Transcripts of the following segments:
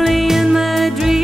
only in my dreams.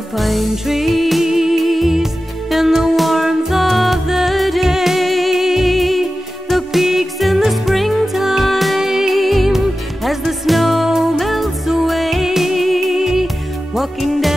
the pine trees and the warmth of the day, the peaks in the springtime as the snow melts away, walking down.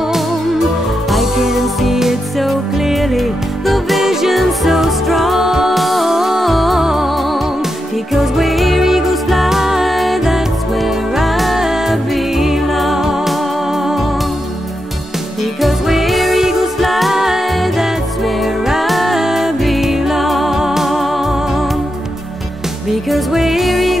because we're